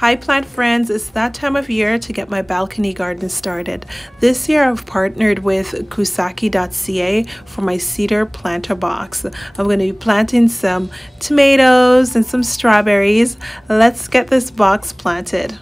Hi plant friends, it's that time of year to get my balcony garden started. This year I've partnered with kusaki.ca for my cedar planter box. I'm going to be planting some tomatoes and some strawberries. Let's get this box planted.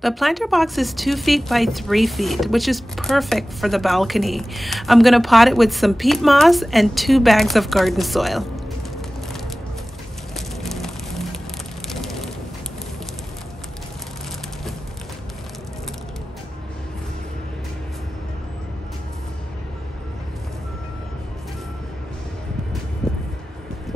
The planter box is 2 feet by 3 feet, which is perfect for the balcony. I'm going to pot it with some peat moss and 2 bags of garden soil.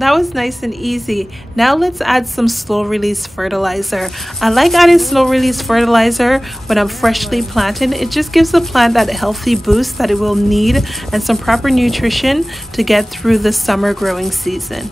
That was nice and easy. Now let's add some slow release fertilizer. I like adding slow release fertilizer when I'm freshly planting. It just gives the plant that healthy boost that it will need and some proper nutrition to get through the summer growing season.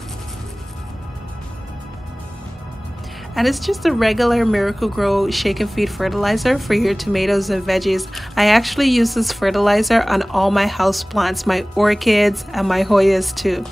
and it's just a regular Miracle-Gro shake and feed fertilizer for your tomatoes and veggies. I actually use this fertilizer on all my house plants, my orchids and my Hoyas too.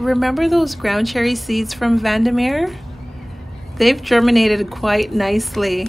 Remember those ground cherry seeds from Vandermeer? They've germinated quite nicely.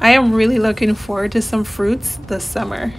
I am really looking forward to some fruits this summer.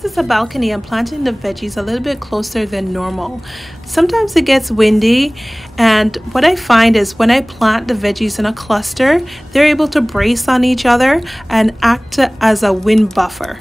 This is a balcony. I'm planting the veggies a little bit closer than normal. Sometimes it gets windy and what I find is when I plant the veggies in a cluster, they're able to brace on each other and act as a wind buffer.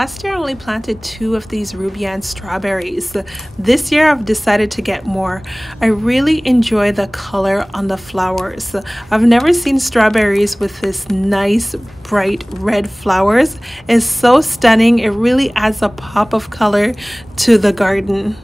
Last year I only planted two of these Ruby Ann strawberries. This year I've decided to get more. I really enjoy the color on the flowers. I've never seen strawberries with this nice bright red flowers. It's so stunning. It really adds a pop of color to the garden.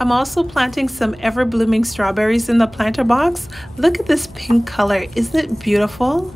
I'm also planting some ever blooming strawberries in the planter box. Look at this pink color, isn't it beautiful?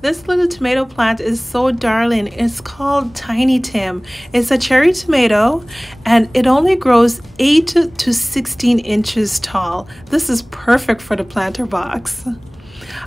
This little tomato plant is so darling. It's called Tiny Tim. It's a cherry tomato and it only grows 8 to 16 inches tall. This is perfect for the planter box.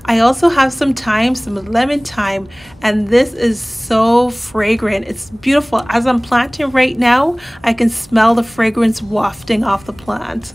I also have some thyme, some lemon thyme, and this is so fragrant. It's beautiful. As I'm planting right now, I can smell the fragrance wafting off the plant.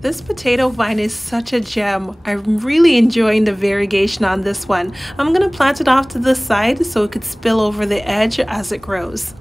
This potato vine is such a gem. I'm really enjoying the variegation on this one. I'm going to plant it off to the side so it could spill over the edge as it grows.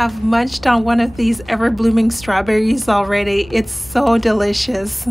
I've munched on one of these ever blooming strawberries already. It's so delicious.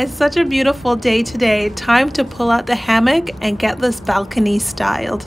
It's such a beautiful day today. Time to pull out the hammock and get this balcony styled.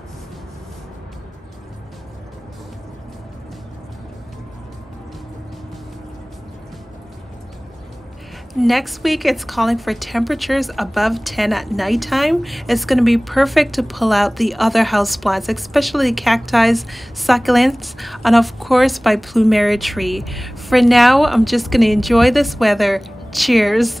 Next week, it's calling for temperatures above 10 at nighttime. It's going to be perfect to pull out the other houseplants, especially cacti, succulents, and of course my plumeria tree. For now, I'm just going to enjoy this weather. Cheers!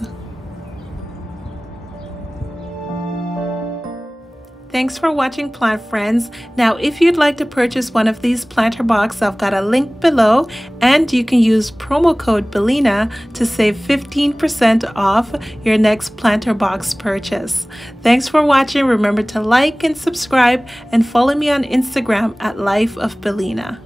Thanks for watching plant friends. Now if you'd like to purchase one of these planter boxes, I've got a link below and you can use promo code Bellina to save 15% off your next planter box purchase. Thanks for watching. Remember to like and subscribe and follow me on Instagram at Life of Bellina.